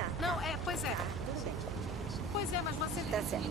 Tá. Não, é, pois é. Tudo bem. Pois é, mas você... Tá certo.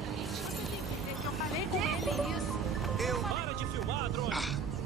Eu falei com ele isso. Eu... Para de filmar, drone! Tá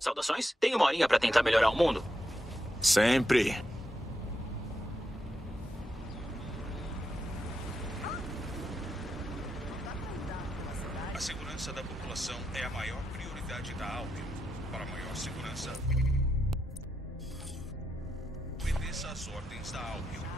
Saudações? Tem uma horinha pra tentar melhorar o mundo? Sempre. A segurança da população é a maior prioridade da Albion. Para maior segurança, obedeça às ordens da Albion.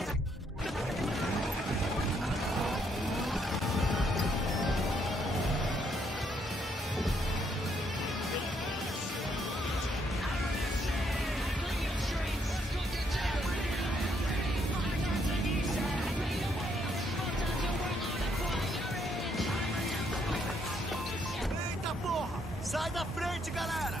Sai da frente, galera!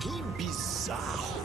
Que bizarro.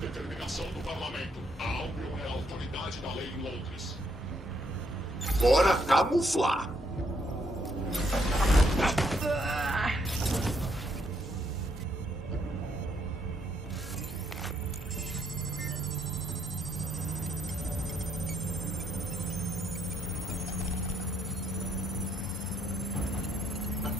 Determinação do parlamento. A Albion é a autoridade da lei em Londres. Bora camuflar. sua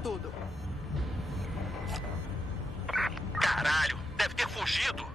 tudo. Caralho, deve ter fugido.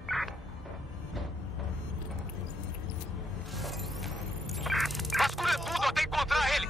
Vasculha tudo até encontrar ele.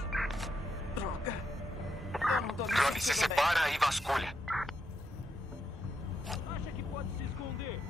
Droga. Johnny, se sentindo bem. separa e vasculha. Acha que pode se esconder?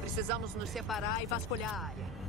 Precisamos nos separar e vasculhar a área.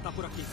Tá por aqui.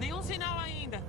Nenhum sinal ainda.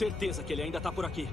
Certeza que ele ainda tá por aqui.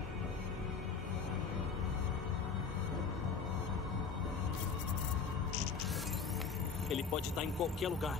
Ele pode estar em qualquer lugar.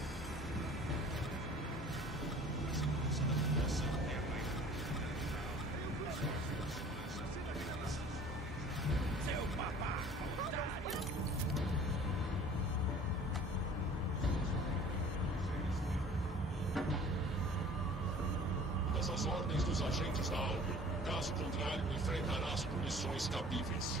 Albion. Caso contrário, enfrentará as punições cabíveis.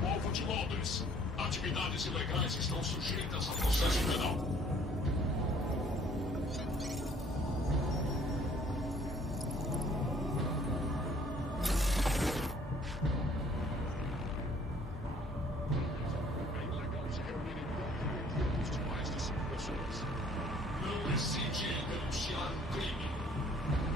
Povo de Londres, atividades ilegais estão sujeitas a processo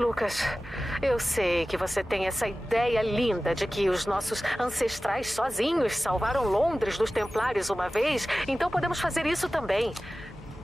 Lucas, eu sei que você tem essa ideia linda de que os nossos ancestrais sozinhos salvaram Londres dos Templários uma vez, então podemos fazer isso também.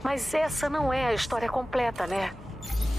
Mas essa não é a história completa, né?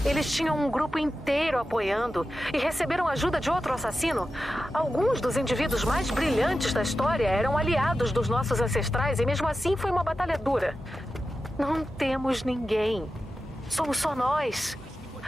Eles tinham um grupo inteiro apoiando e receberam ajuda de outro assassino. Alguns dos indivíduos mais brilhantes da história eram aliados dos nossos ancestrais e mesmo assim foi uma batalha dura. Não temos ninguém. Somos só nós.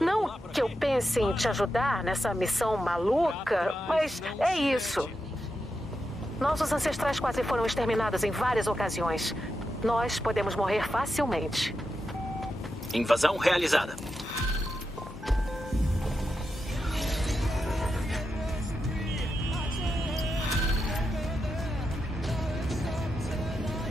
Não que eu pense em te ajudar nessa missão maluca, mas é isso. Nossos ancestrais quase foram exterminados em várias ocasiões. Nós podemos morrer facilmente. Invasão realizada.